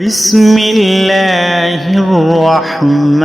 بسم الله الرحمن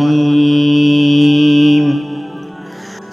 الرحيم.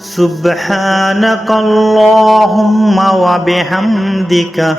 سبحانك اللهم وبحمدك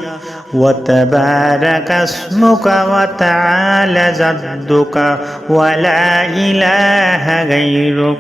وتبارك اسمك وتعالى جدك ولا إله غيرك.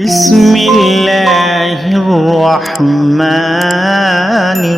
بسم الله الرحمن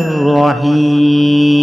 الرحيم.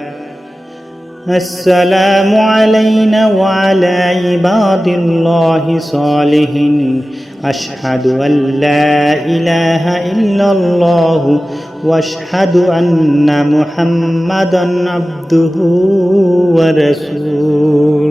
السلام علينا وعلى عباد الله صالحين. أشهد أن لا إله إلا الله وأشهد أن محمدا عبده ورسوله.